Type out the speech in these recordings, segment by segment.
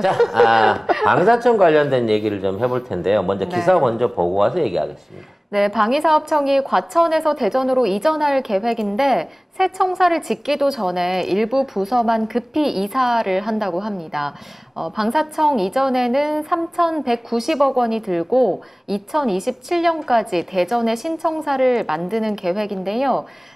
자, 아, 방사청 관련된 얘기를 좀 해볼 텐데요. 먼저 네. 기사 먼저 보고 와서 얘기하겠습니다. 네, 방위사업청이 과천에서 대전으로 이전할 계획인데 새 청사를 짓기도 전에 일부 부서만 급히 이사를 한다고 합니다. 어, 방사청 이전에는 3,190억 원이 들고 2027년까지 대전에 신청사를 만드는 계획인데요.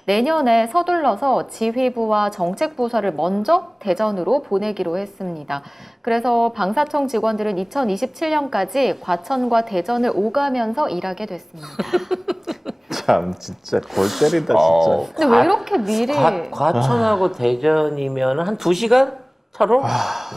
내년에 서둘러서 지휘부와 정책부서를 먼저 대전으로 보내기로 했습니다. 그래서 방사청 직원들은 2027년까지 과천과 대전을 오가면서 일하게 됐습니다. 참 진짜 골 때린다 진짜. 어, 근데 왜 이렇게 미리 과, 과천하고 대전이면 한 두 시간 차로?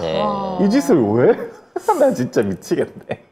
네. 와. 이 짓을 왜? 나 진짜 미치겠네.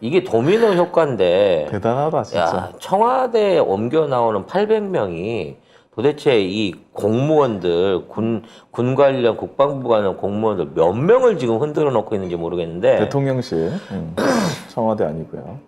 이게 도미노 효과인데, 대단하다 진짜. 야, 청와대에 옮겨 나오는 800명이 도대체 이 공무원들, 군, 군 관련, 국방부 관련 공무원들 몇 명을 지금 흔들어 놓고 있는지 모르겠는데, 대통령실 음, 청와대 아니고요.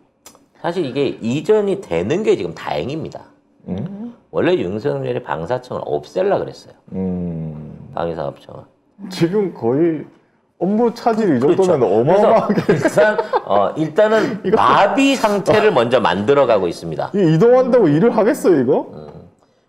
사실 이게 이전이 되는 게 지금 다행입니다. 음? 원래 윤석열이 방사청을 없앨라 그랬어요. 음, 방위사업청을. 지금 거의 업무 차질 이 그렇죠. 정도면 어마어마하게 일단, 어, 일단은 마비 상태를 먼저 만들어가고 있습니다. 이 이동한다고 일을 하겠어요 이거?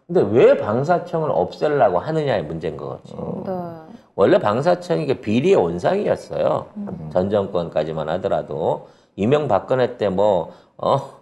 근데 왜 방사청을 없애려고 하느냐의 문제인 거지. 네. 원래 방사청이 이게 비리의 원상이었어요. 전 정권까지만 하더라도 이명박근혜 때 뭐 어?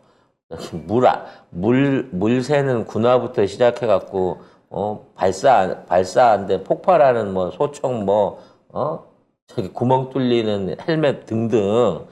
물, 아- 물, 물 새는 군화부터 시작해갖고 어? 발사 발사한데 폭발하는 뭐 소총 뭐 어? 저기 구멍 뚫리는 헬멧 등등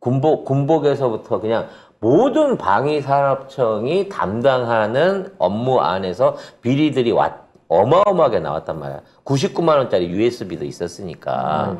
군복 군복에서부터 그냥 모든 방위산업청이 담당하는 업무 안에서 비리들이 왔, 어마어마하게 나왔단 말이야. 99만 원짜리 USB도 있었으니까.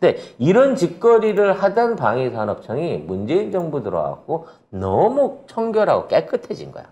근데 이런 짓거리를 하던 방위산업청이 문재인 정부 들어왔고 너무 청결하고 깨끗해진 거야.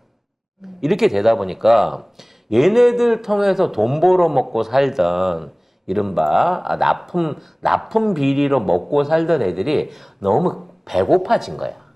이렇게 되다 보니까 얘네들 통해서 돈 벌어 먹고 살던 이른바 아, 납품 납품 비리로 먹고 살던 애들이 너무 배고파진 거야.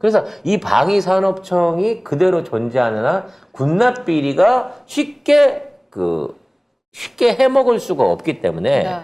그래서 이 방위산업청이 그대로 존재하는 한 군납 비리가 쉽게 그 쉽게 해먹을 수가 없기 때문에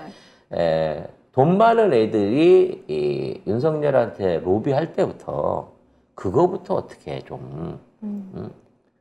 네. 에, 돈 많은 애들이 이 윤석열한테 로비할 때부터 그거부터 어떻게 좀 음,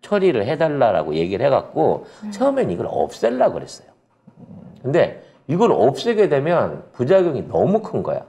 처리를 해달라라고 얘기를 해갖고 처음엔 이걸 없앨라 그랬어요. 근데 이걸 없애게 되면 부작용이 너무 큰 거야.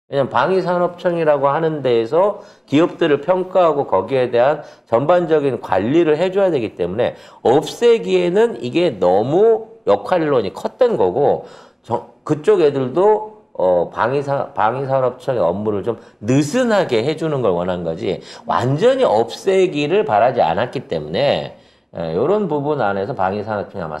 왜냐면 방위산업청이라고 하는 데에서 기업들을 평가하고 거기에 대한 전반적인 관리를 해줘야 되기 때문에 없애기에는 이게 너무 역할론이 컸던 거고 저- 그쪽 애들도 어, 방위사, 방위산업청의 업무를 좀 느슨하게 해주는 걸 원한 거지 완전히 없애기를 바라지 않았기 때문에 이런 부분 안에서 방위산업청이 아마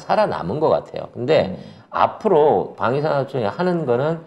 살아남은 것 같아요. 근데 앞으로 방위산업청이 하는 거는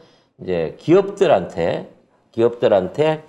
이제 기업들한테 기업들한테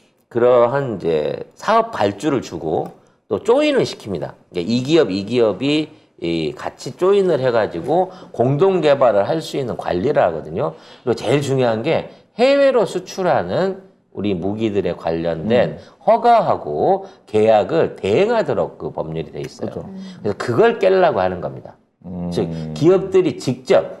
그러한 이제 사업 발주를 주고 또 조인을 시킵니다. 이 기업 이 기업이 이 같이 조인을 해가지고 공동 개발을 할 수 있는 관리를 하거든요. 그리고 제일 중요한 게 해외로 수출하는 우리 무기들에 관련된 허가하고 계약을 대행하도록 그 법률이 돼 있어요. 그렇죠. 그래서 그걸 깨려고 하는 겁니다. 음, 즉 기업들이 직접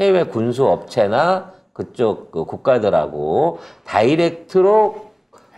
해외 군수 업체나 그쪽 그 국가들하고 다이렉트로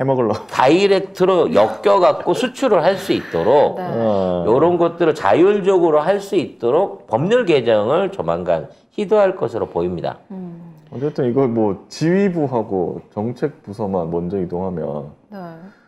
해먹을러. 다이렉트로 엮여갖고 수출을 할 수 있도록 네. 어, 이런 것들을 자율적으로 할 수 있도록 법률 개정을 조만간 시도할 것으로 보입니다. 음. 어쨌든 이거 뭐 지휘부하고 정책 부서만 먼저 이동하면 네.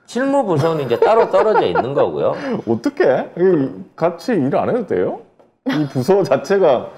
실무 부서는 이제 따로 떨어져 있는 거고요. 어떻게 같이 일 안 해도 돼요? 이 부서 자체가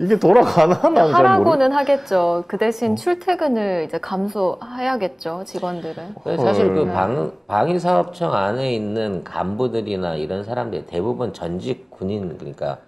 이게 돌아가나 모르. 하라고는 하겠죠. 그 대신 출퇴근을 이제 감소해야겠죠. 직원들은. 그래서 사실 헐. 그 네. 방, 방위사업청 안에 있는 간부들이나 이런 사람들이 대부분 전직 군인 그러니까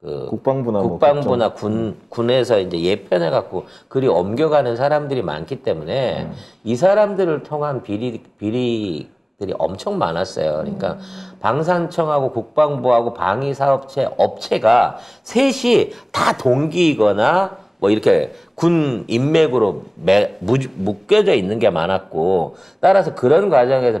그 국방부나 뭐 국방부나 군 군에서 이제 예편해 갖고 그리 옮겨가는 사람들이 많기 때문에 이 사람들을 통한 비리 비리 들이 엄청 많았어요. 그러니까 방산청하고 국방부하고 방위사업체 업체가 셋이 다 동기이거나 뭐 이렇게 군 인맥으로 매, 무, 묶여져 있는 게 많았고 따라서 그런 과정에서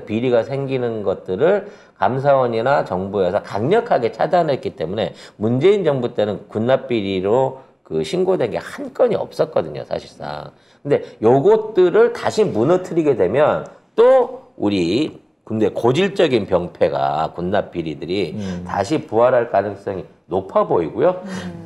비리가 생기는 것들을 감사원이나 정부에서 강력하게 차단했기 때문에 문재인 정부 때는 군납 비리로 그 신고된 게 한 건이 없었거든요, 사실상. 근데 요것들을 다시 무너뜨리게 되면 또 우리 근데 고질적인 병폐가 군납 비리들이 음. 다시 부활할 가능성이 높아 보이고요.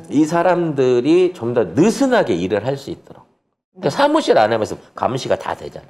이 사람들이 좀 더 느슨하게 일을 할 수 있도록. 그러니까 사무실 안에서 감시가 다 되잖아.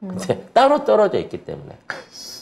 근데 따로 떨어져 있기 때문에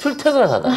출퇴근을 하다가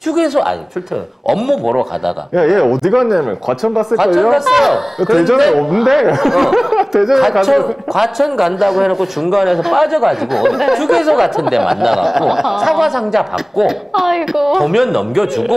휴게소 아니 출퇴근 업무 보러 가다가 야, 얘 어디 갔냐면 과천 갔을걸요? 과천 갔어요. 대전에 그런데 없는데? 대전에 가서 과천 과천 간다고 해놓고 중간에서 빠져가지고 어디 휴게소 같은 데 만나갖고 사과 상자 받고 아이고. 도면 넘겨주고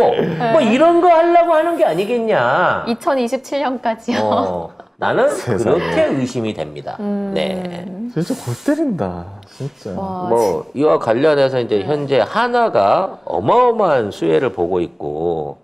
뭐 이런 거 하려고 하는 게 아니겠냐. 2027년까지요. 어, 나는 세상에. 그렇게 의심이 됩니다. 음. 네. 진짜 골 때린다. 진짜. 와, 뭐 이와 관련해서 이제 현재 하나가 어마어마한 수혜를 보고 있고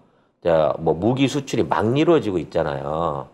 자, 뭐 무기 수출이 막 이루어지고 있잖아요.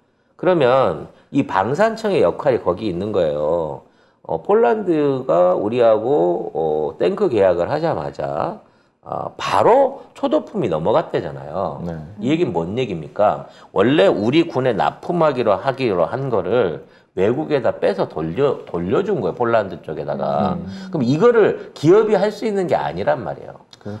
그러면 이 방산청의 역할이 거기 있는 거예요. 어, 폴란드가 우리하고 어, 탱크 계약을 하자마자 어, 바로 초도품이 넘어갔대잖아요. 네. 이 얘기는 뭔 얘기입니까? 원래 우리 군에 납품하기로 하기로 한 거를 외국에다 빼서 돌려 돌려준 거예요 폴란드 쪽에다가. 그럼 이거를 기업이 할 수 있는 게 아니란 말이에요. 그렇죠.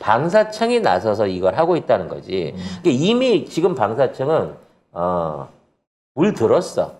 방사청이 나서서 이걸 하고 있다는 거지. 그러니까 이미 지금 방사청은 어, 물 들었어.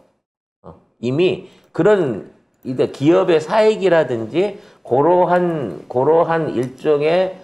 어, 이미 그런 이제 기업의 사익이라든지 그러한 그러한 일종의 에,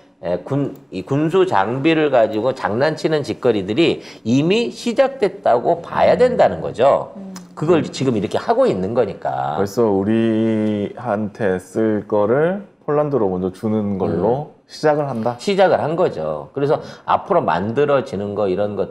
군, 이 군수 장비를 가지고 장난치는 짓거리들이 이미 시작됐다고 봐야 된다는 거죠. 그걸 지금 이렇게 하고 있는 거니까. 벌써 우리한테 쓸 거를 폴란드로 먼저 주는 걸로 시작을 한다. 시작을 한 거죠. 그래서 앞으로 만들어지는 거 이런 것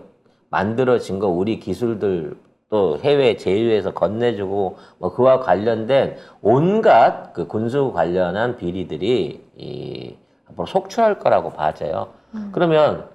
만들어진 거 우리 기술들 또 해외 제휴해서 건네주고 뭐 그와 관련된 온갖 그 군수 관련한 비리들이 이 앞으로 속출할 거라고 봐져요. 그러면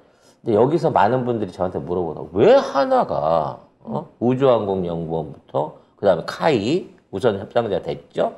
이제 여기서 많은 분들이 저한테 물어보다 왜 하나가 어? 우주항공연구원부터 그 다음에 카이 우선 협상자 됐죠.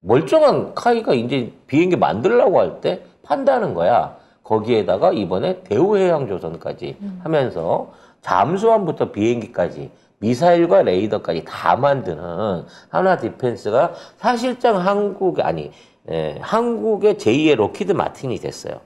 멀쩡한 카이가 이제 비행기 만들려고 할 때 판다는 거야. 거기에다가 이번에 대우해양조선까지 하면서 잠수함부터 비행기까지 미사일과 레이더까지 다 만드는 하나 디펜스가 사실상 한국 아니 에, 한국의 제2의 로키드 마틴이 됐어요.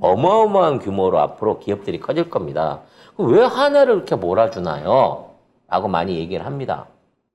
어마어마한 규모로 앞으로 기업들이 커질 겁니다. 왜 하나를 이렇게 몰아주나요? 라고 많이 얘기를 합니다.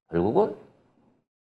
결국은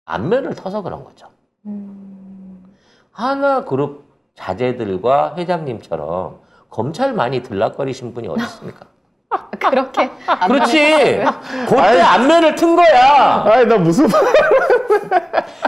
안면을 터서 그런 거죠. 음. 하나 그룹 자제들과 회장님처럼 검찰 많이 들락거리신 분이 어디 있습니까? 그렇게. 안 그렇지. 나가고요? 그때 안면을 튼 거야. 아이, 나 무슨 말.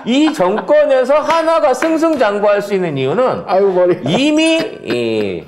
이 정권에서 하나가 승승장구할 수 있는 이유는 아이고, 머리. 이미 이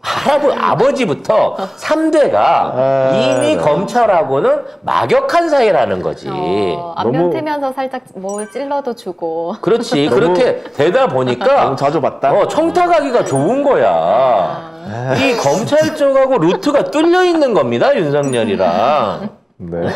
할아버 아버지부터 3대가 아, 이미 네. 검찰하고는 막역한 사이라는 거지. 어, 안면 너무- 트면서 살짝 뭘 찔러도 주고. 그렇지. 너무- 그렇게 되다 보니까 너무 자주 봤다. 어, 청탁하기가 좋은 거야. 아, 이 검찰 쪽하고 루트가 뚫려 있는 겁니다, 윤석열이랑. 네.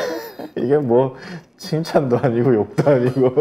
이게 뭐, 칭찬도 아니고 욕도 아니고.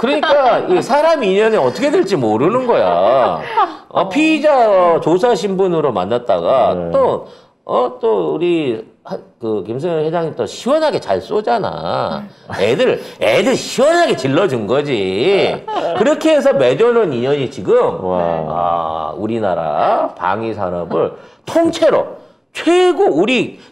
그러니까 이 사람 인연이 어떻게 될지 모르는 거야. 어, 피의자 조사 신분으로 만났다가 네. 또, 어, 또 우리 하- 그 김성현 회장님 또 시원하게 잘 쏘잖아. 애들, 애들 시원하게 질러준 거지. 그렇게 해서 맺어놓은 인연이 지금 와. 아, 우리나라 방위 산업을 통째로 최고 우리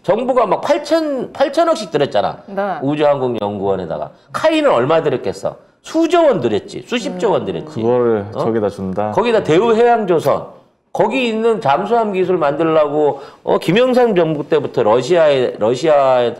정부가 막 8천 8천억씩 들였잖아. 네. 우주항공연구원에다가 카이는 얼마 들였겠어? 수조 원 들였지, 수십조 원 들였지. 그거를 어? 저기다 준다. 거기다 대우해양조선 거기 있는 잠수함 기술 만들려고 어, 김영삼 정부 때부터 러시아에 러시아에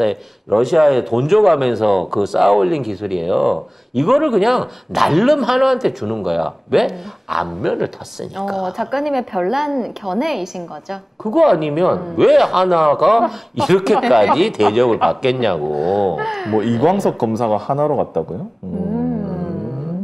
러시아에 돈 줘가면서 그 쌓아올린 기술이에요. 이거를 그냥 날름 하나한테 주는 거야. 왜? 안면을 탔으니까. 어, 작가님의 별난 견해이신 거죠? 그거 아니면 왜 하나가 이렇게까지 대접을 받겠냐고. 뭐, 이광석 검사가 하나로 갔다고요? 음.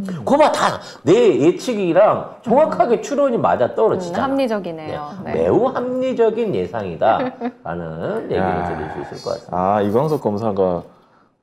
그거 봐, 다내 예측이랑 정확하게 추론이 맞아 음, 떨어지잖아. 합리적이네요. 네. 매우 합리적인 예상이다. 라는 얘기를 야. 드릴 수 있을 것 같습니다. 아, 이광석 검사가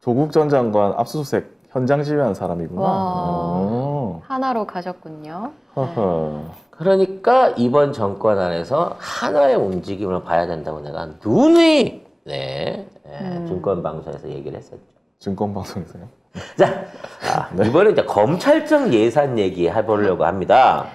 조국 전 장관 압수수색 현장 지휘한 사람이구나. 와. 어. 하나로 가셨군요. 허허. 그러니까 이번 정권 안에서 하나의 움직임을 봐야 된다고 내가 누누이 네, 네, 음. 증권 방송에서 얘기를 했었죠. 증권방송에서요. 자, 아, 이번에 이제 검찰청 예산 얘기 해보려고 합니다.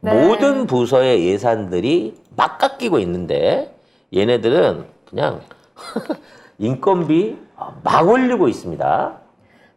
네. 모든 부서의 예산들이 막 깎이고 있는데 얘네들은 그냥 인건비 막 올리고 있습니다.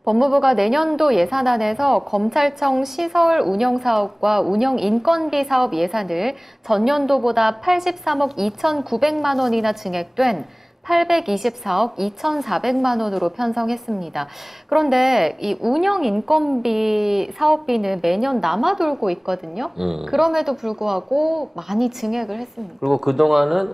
법무부가 내년도 예산안에서 검찰청 시설 운영 사업과 운영 인건비 사업 예산을 전년도보다 83억 2,900만 원이나 증액된 824억 2,400만 원으로 편성했습니다. 그런데 이 운영 인건비 사업비는 매년 남아돌고 있거든요. 음. 그럼에도 불구하고 많이 증액을 했습니다. 그리고 그동안은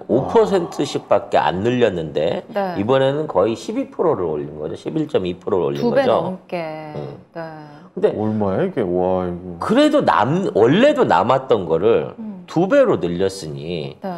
5%씩밖에 안 늘렸는데 네. 이번에는 거의 12%를 올린 거죠. 11.2%를 올린 두 배 거죠. 넘게. 음. 네. 근데 얼마야 이게? 와 이거. 그래도 남 원래도 남았던 거를 음. 두 배로 늘렸으니 네.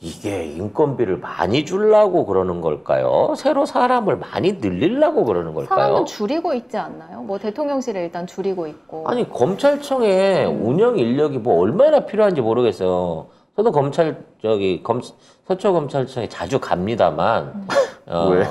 이게 인건비를 많이 주려고 그러는 걸까요? 새로 사람을 많이 늘리려고 그러는 걸까요? 사람은 줄이고 있지 않나요? 뭐 대통령실에 일단 줄이고 있고. 아니 검찰청에 운영 인력이 뭐 얼마나 필요한지 모르겠어요. 저도 검찰 저기 검 서초 검찰청에 자주 갑니다만 어, 왜?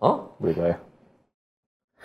어? 왜 가요?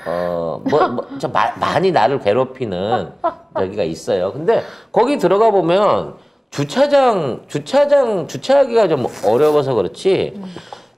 어, 뭐, 뭐, 좀 마- 많이 나를 괴롭히는 여기가 있어요. 근데 거기 들어가 보면 주차장, 주차장, 주차하기가 좀 어려워서 그렇지,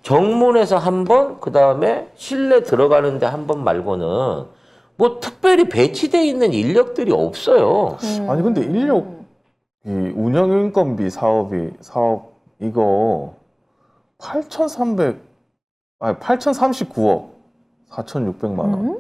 정문에서 한 번, 그 다음에 실내 들어가는데 한 번 말고는 뭐 특별히 배치돼 있는 인력들이 없어요. 음. 아니 근데 인력 이 운영 인건비 사업이 사업 이거 8,300 아니 8,039억 4,600만 원. 음?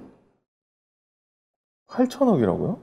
8천억이라고요?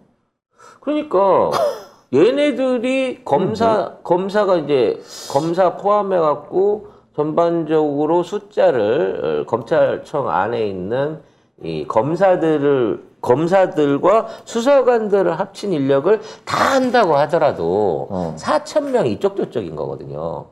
그러니까 얘네들이 검사 검사가 이제 검사 포함해 갖고 전반적으로 숫자를 어, 검찰청 안에 있는 이 검사들을 검사들과 수사관들을 합친 인력을 다 한다고 하더라도 어. 4천 명 이쪽 저쪽인 거거든요.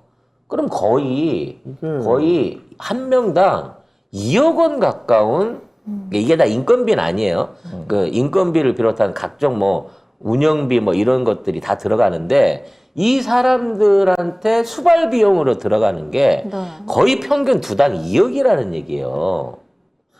그럼 거의 거의 한 명당 2억 원 가까운 음. 이게 다 인건비는 아니에요. 음. 그 인건비를 비롯한 각종 뭐 운영비 뭐 이런 것들이 다 들어가는데 이 사람들한테 수발 비용으로 들어가는 게 네. 거의 평균 두 당 2억이라는 얘기예요.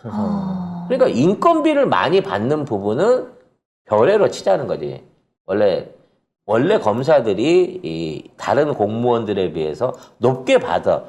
아. 그러니까 인건비를 많이 받는 부분은 별애로 치자는 거지. 원래 원래 검사들이 이 다른 공무원들에 비해서 높게 받아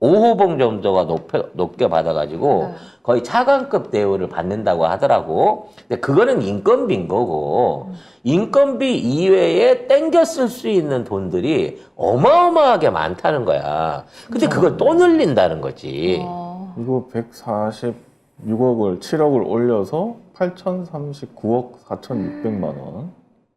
5호봉 정도가 높게 높게 받아가지고 네. 거의 차관급 대우를 받는다고 하더라고. 근데 그거는 인건비인 거고 인건비 이외에 땡겨 쓸 수 있는 돈들이 어마어마하게 많다는 거야. 근데 그걸 또 늘린다는 거지. 어. 이거 146억을 7억을 올려서 8,039억 4,600만 원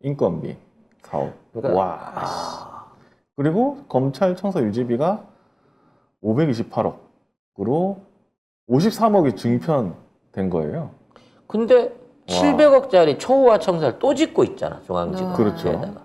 인건비 사업. 그러니까- 와. 그리고 검찰 청사 유지비가 528억으로 53억이 증편된 거예요. 근데 700억짜리 초호화 청사를 또 짓고 있잖아 중앙지검. 네. 그렇죠.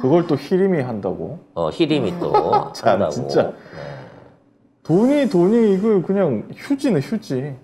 그걸 또 히림이 한다고. 어 히림이 또 참, 한다고. 진짜. 네. 돈이 돈이 이거 그냥 휴지네 휴지.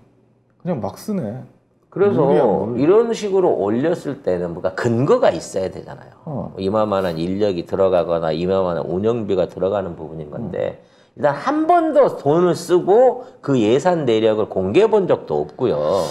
그냥 막 쓰네. 그래서. 이런 식으로 올렸을 때는 뭔가 근거가 있어야 되잖아요. 어. 이만한 인력이 들어가거나 이만한 운영비가 들어가는 부분인 건데 일단 한 번도 돈을 쓰고 그 예산 내력을 공개해 본 적도 없고요.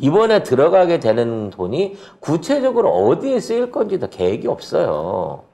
이번에 들어가게 되는 돈이 구체적으로 어디에 쓰일 건지도 계획이 없어요.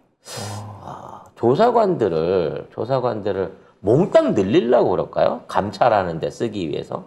아, 조사관들을 조사관들을 몽땅 늘리려고 그럴까요? 감찰하는 데 쓰기 위해서.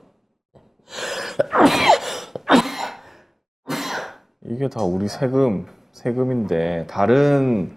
이게 다 우리 세금 세금인데 다른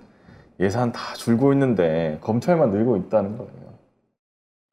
예산 다 줄고 있는데 검찰만 늘고 있다는 거예요.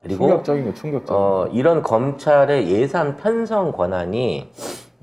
그리고 충격적인 거 충격적인. 어, 거. 이런 검찰의 예산 편성 권한이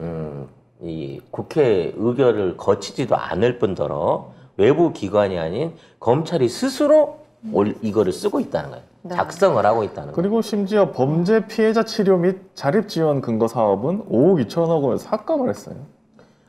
음, 이 국회 의결을 거치지도 않을 뿐더러 외부 기관이 아닌 검찰이 스스로 올, 이거를 쓰고 있다는 거예요. 네. 작성을 하고 있다는 거예요. 그리고 심지어 범죄 피해자 치료 및 자립 지원 근거 사업은 5억 2천억 원을 삭감을 했어요.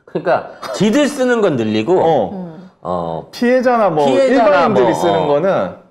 그러니까 지들 쓰는 건 늘리고 어, 음. 피해자나 뭐 피해자나 일반인들이 뭐, 쓰는 어. 거는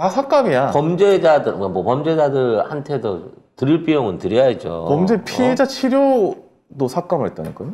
다 삭감이야. 범죄자들 뭐 범죄자들한테도 드릴 비용은 드려야죠. 범죄 피해자 치료도 삭감을 했다니까요.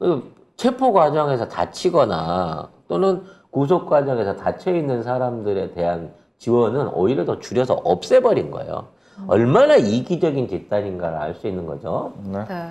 그 체포 과정에서 다치거나 또는 구속 과정에서 다쳐 있는 사람들에 대한 지원은 오히려 더 줄여서 없애버린 거예요. 얼마나 이기적인 집단인가를 알 수 있는 거죠. 네. 네.